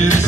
is